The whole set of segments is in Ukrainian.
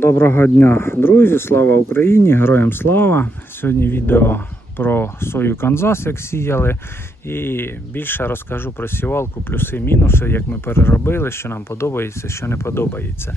Доброго дня, друзі! Слава Україні! Героям слава! Сьогодні відео про сою Канзас, як сіяли. І більше розкажу про сівалку, плюси, мінуси, як ми переробили, що нам подобається, що не подобається.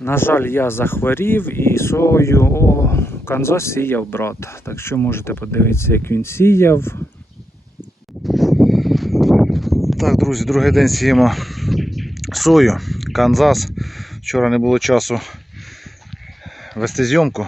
На жаль, я захворів і сою о, Канзас сіяв брат. Так що можете подивитися, як він сіяв. Так, друзі, другий день сіємо сою, Канзас. Вчора не було часу вести зйомку.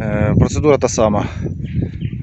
Е, процедура та сама.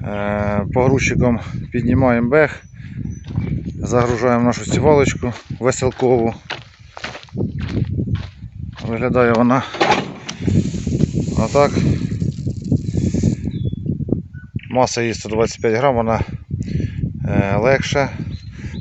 Е, погрузчиком піднімаємо бег, загружаємо нашу сівалочку веселкову. Виглядає вона отак. Маса її 125 грам, вона е, легша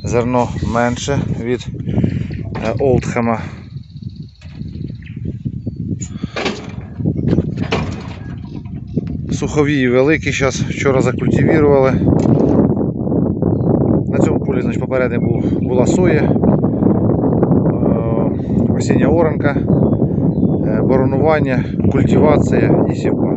зерно менше від Олдхема. Суховії великі, зараз вчора закультивірували. На цьому полі значить, попередньо був, була соя, е, осіння оранка, е, боронування, культивація і сівба.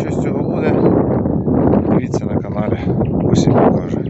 Що з цього буде? Дивіться на каналі. Ось і покаже.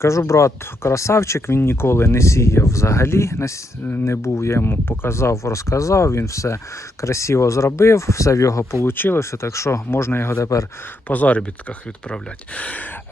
Скажу, брат, красавчик, він ніколи не сіяв взагалі, не був. Я йому показав, розказав, він все красиво зробив, все в його вийшло, так що можна його тепер по заробітках відправляти.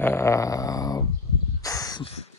Е,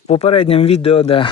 В попередньому відео, де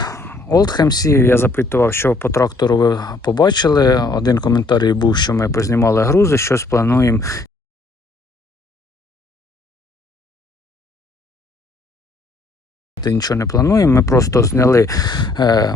Олдхем сів, я запитував, що по трактору ви побачили. Один коментар був, що ми познімали грузи, щось плануємо Та нічого не плануємо. Ми просто зняли е,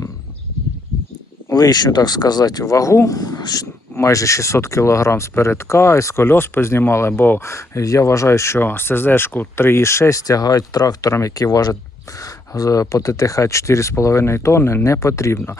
лишню, так сказати, вагу. Майже 600 кг з передка і з кольос познімали, бо я вважаю, що СЗ-шку 3,6 тягають трактором, який важить по ТТХ 4,5 тонни, не потрібно.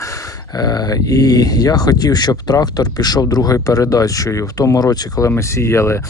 Е, і я хотів, щоб трактор пішов другою передачею. В тому році, коли ми сіяли,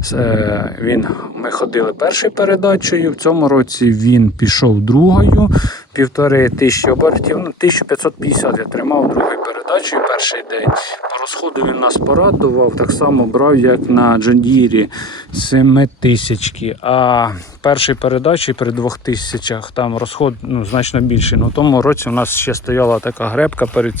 е, він, ми ходили першою передачею. В цьому році він пішов другою, півтори тисячі обертів, ну 1550 я тримав другою передачею перший день. По розходу він нас порадував, так само брав, як на Джондірі 7000. А першій передачі при 2000 там розход ну, значно більший. Ну, в тому році у нас ще стояла така гребка перед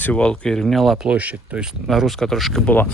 сівалкою, рівняла площадь, тобто нагрузка трошки була.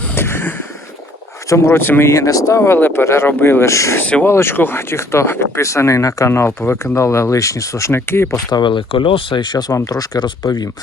В цьому році ми її не ставили, переробили ж сівалочку. Ті, хто підписаний на канал, повикидали лишні сушники, поставили кольоса і зараз вам трошки розповім.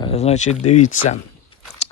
Е, Значить, дивіться.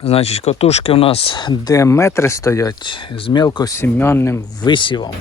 Значить, катушки у нас де метри стоять з мелкосім'янним висівом.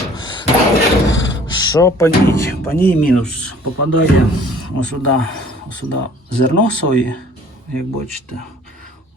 Що по ній? По ній мінус. Попадає сюди, сюди зерно сої, як бачите.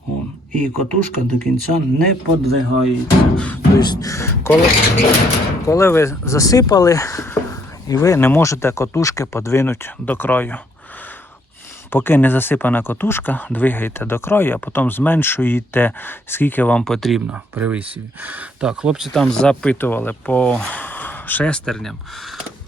О, і катушка до кінця не подвигається. Тобто, коли, коли ви засипали, і ви не можете катушки подвинути до краю. Поки не засипана котушка, двигайте до краю, а потім зменшуєте, скільки вам потрібно при висіві. Так, хлопці там запитували по шестерням.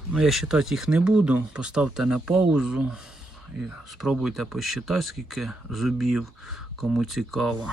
Ну, я считати їх не буду. Поставте на паузу і спробуйте посчитати, скільки зубів, кому цікаво.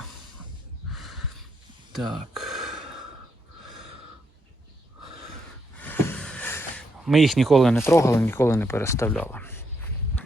Так. Ми їх ніколи не трогали, ніколи не переставляли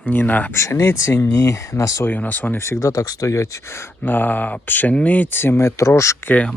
ні на пшениці, ні на сою. У нас вони завжди так стоять. На пшениці ми трошки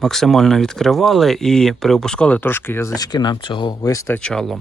максимально відкривали і приопускали трошки язички, нам цього вистачало.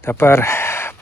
Тепер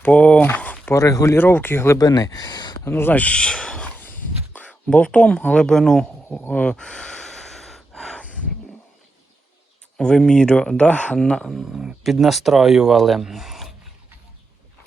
по, по регулювання глибини. Ну, значить, болтом глибину е, вимірю, да, на, піднастраювали.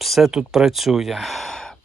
Все тут працює.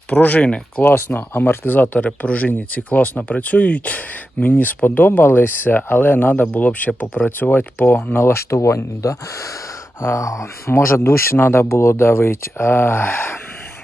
Пружини класно, амортизатори пружині ці класно працюють. Мені сподобалися, але треба було б ще попрацювати по налаштуванню. Да? А, може, дужче треба було давити. А,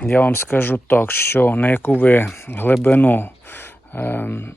я вам скажу так, що на яку ви глибину ем,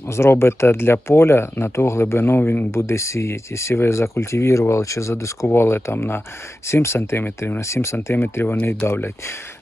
зробите для поля, на ту глибину він буде сіяти. Якщо ви закультивували чи задискували там на 7 см, на 7 см вони давлять.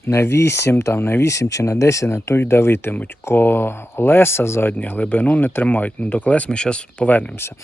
На 8, там, на 8 чи на 10 на ту й давитимуть. Колеса задні глибину не тримають. Ну, до колес ми зараз повернемося.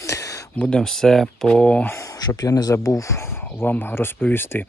Будемо все по, щоб я не забув вам розповісти.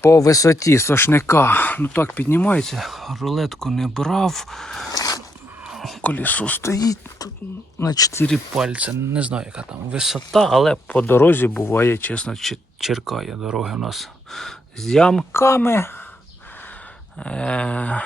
По висоті сошника, ну так піднімається, рулетку не брав. Колесо стоїть тут на 4 пальці. Не знаю, яка там висота, але по дорозі буває, чесно, черкає. Дороги у нас з ямками. Е,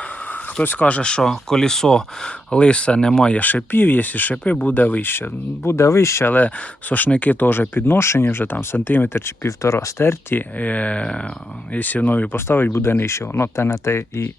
хтось каже, що колесо лисе немає шипів, якщо шипи буде вище. Буде вище, але сошники теж підношені, вже там сантиметр чи півтора стерті. Е, якщо нові поставить, буде нижче. Воно те на те і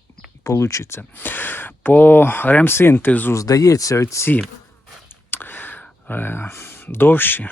вийде. По ремсинтезу, здається, оці е, довші,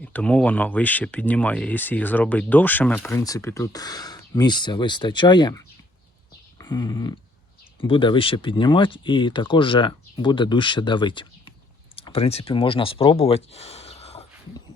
і тому воно вище піднімає. Якщо їх зробити довшими, в принципі, тут місця вистачає, буде вище піднімати і також буде дужче давити. В принципі, можна спробувати.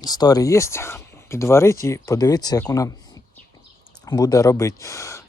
Старі є, підварити і подивитися, як вона буде робити.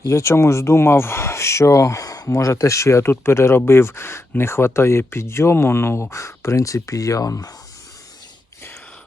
Я чомусь думав, що може те, що я тут переробив, не вистачає підйому. Ну, в принципі, я он,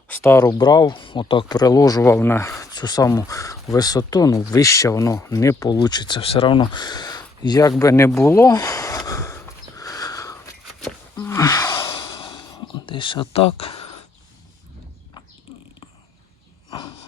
стару брав, отак приложував на цю саму висоту, ну вище воно не вийде. Все одно, як би не було. Десь отак.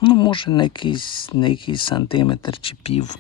Ну, може, на якийсь, на якийсь сантиметр чи пів,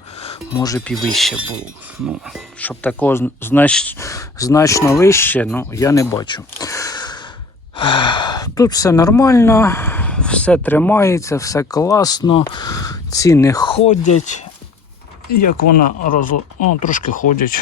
може піввище було. Ну, щоб такого знач, значно вище, ну, я не бачу. Тут все нормально, все тримається, все класно, ці не ходять. Як вона роз... О, трошки ходять.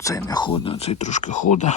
Цей не ходить, цей трошки ходить.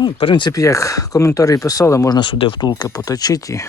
Ну, в принципі, як коментарі писали, можна сюди втулки поточити,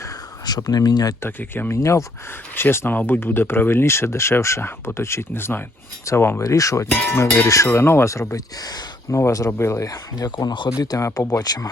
щоб не міняти так, як я міняв. Чесно, мабуть, буде правильніше, дешевше поточити, не знаю. Це вам вирішувати. Ми вирішили нове зробити. Нове зробили. Як воно ходитиме, побачимо.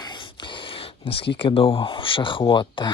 Наскільки довго ще хватить.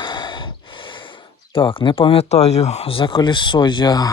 Так, не пам'ятаю, за колесо я,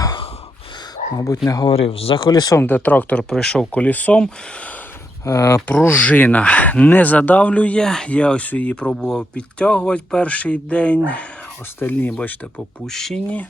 мабуть, не говорив. За колесом, де трактор прийшов колесом, Пружина не задавлює. Я ось її пробував підтягувати перший день. Остальні, бачите, попущені.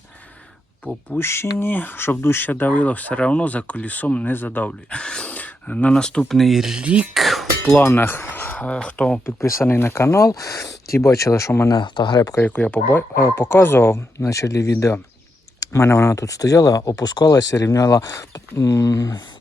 Попущені. Щоб дужче давило, все одно за колесом не задавлює. На наступний рік в планах, е, хто підписаний на канал, ті бачили, що в мене та гребка, яку я е, показував в началі відео. У мене вона тут стояла, опускалася, рівняла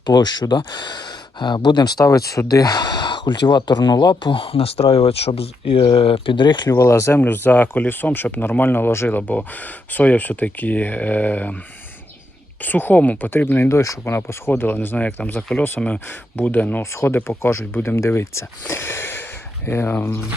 площу. Да? Е, Будемо ставити сюди культиваторну лапу, настраювати, щоб е, підрихлювала землю за колісом, щоб нормально ложила, бо соя все-таки е, в сухому потрібний дощ, щоб вона посходила. Не знаю, як там за колесами буде, ну сходи покажуть, будемо дивитися. Ем,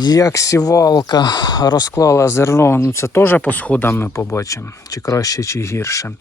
як сівалка розклала зерно, ну це теж по сходам ми побачимо, чи краще, чи гірше.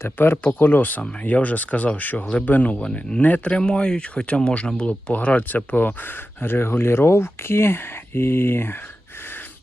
Тепер по кольосам. Я вже сказав, що глибину вони не тримають, хоча можна було б погратися по регулювання. І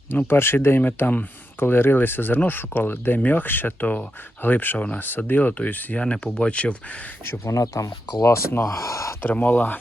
ну, перший день ми там, коли рилися зерно, шукали, де м'якше, то глибше вона садила. Тобто я не побачив, щоб вона там класно тримала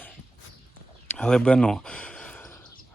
глибину.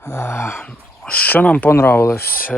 Е, Що нам понравилось?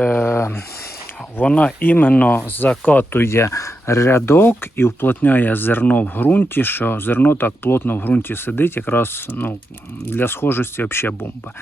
Вона іменно закатує рядок і вплотняє зерно в ґрунті, що зерно так плотно в ґрунті сидить, якраз ну, для схожості взагалі бомба.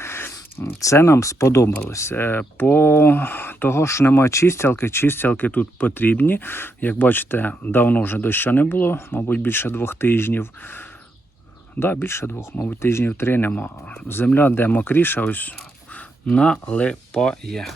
Це нам сподобалось. Е, По того, що немає чистялки, чистялки тут потрібні. Як бачите, давно вже дощу не було, мабуть, більше двох тижнів. Да, більше двох, мабуть, тижнів три нема. Земля, де мокріша, ось налипає.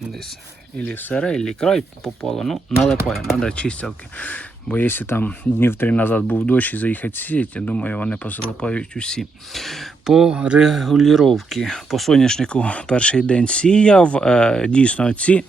Десь ілі сире, ілі край попало. Ну, налипає, треба чистялки. Бо якщо там днів три назад був дощ і заїхати сіяти, я думаю, вони позалипають усі. По регулювання по соняшнику перший день сіяв. Е, Дійсно, ці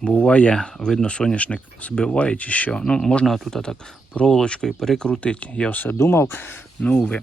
буває, видно, соняшник збиває чи що. Ну, можна тут так проволочкою перекрутити. Я все думав, ну ви,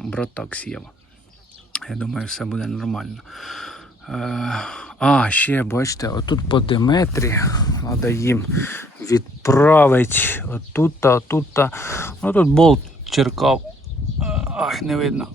брат так сіяв. Я думаю, все буде нормально. А, ще бачите, отут по диметрі треба їм відправити отут та отут. та Ну тут болт черкав. Ах, не видно.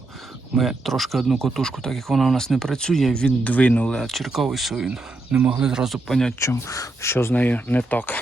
Ми трошки одну котушку, так як вона у нас не працює, віддвинули, а черкав ось він. Не могли зразу поняти, що з нею не так.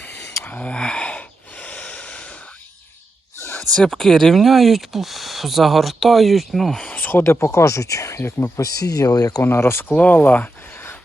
Е, Цепки рівняють, загортають. Ну, сходи покажуть, як ми посіяли, як вона розклала.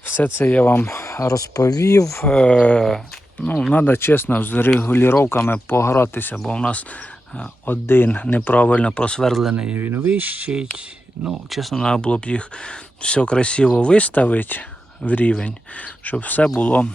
Все це я вам розповів. Е, ну, Треба чесно з регулюваннями погратися, бо у нас е, один неправильно просверлений, він вищий. Ну, чесно, треба було б їх все красиво виставити в рівень, щоб все було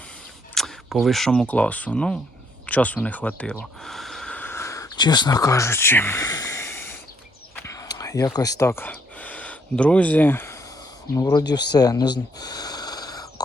по вищому класу. Ну, часу не хватило. Чесно кажучи. Якось так. Друзі, ну вроді все. Не...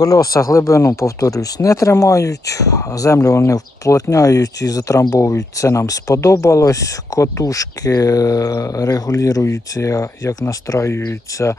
Кольоса глибину, повторюсь, не тримають. Землю вони вплотняють і затрамбовують. Це нам сподобалось. Котушки е, регулюються, як настраюються.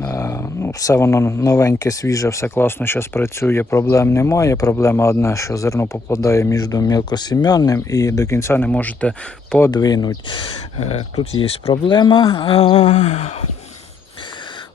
Е, Ну, все воно новеньке, свіже, все класно зараз працює. Проблем немає. Проблема одна, що зерно попадає між мілкосім'янним і до кінця не можете подвинути. Е, Тут є проблема.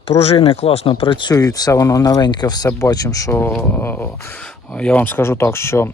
Е, Пружини класно працюють, все воно новеньке, все бачимо, що е, я вам скажу так, що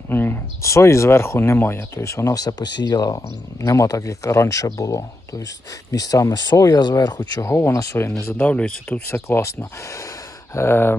сої зверху немає. Тобто вона все посіяла, нема так, як раніше було. Тобто місцями соя зверху, чого вона соя не задавлюється, тут все класно. Е,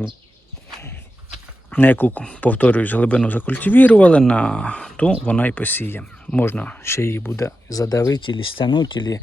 на яку, повторюсь, глибину закультивірували, на ту вона і посіє. Можна ще її буде задавити, або стягнути, або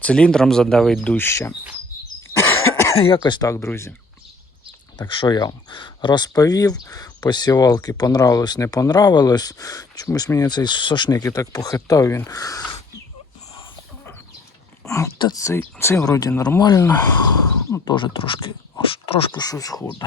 циліндром задавити дужче. Якось так, друзі. Так що я вам розповів. Посівалки понравилось, не понравилось. Чомусь мені цей сошник і так похитав він. Та цей, цей вроді нормально. Ну, теж трошки, трошки щось худо.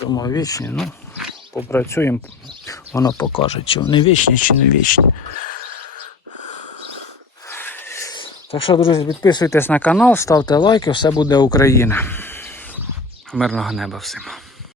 Думаю, вічні, ну, попрацюємо, воно покаже, чи вони вічні, чи не вічні. Так що, друзі, підписуйтесь на канал, ставте лайки, все буде Україна. Мирного неба всім.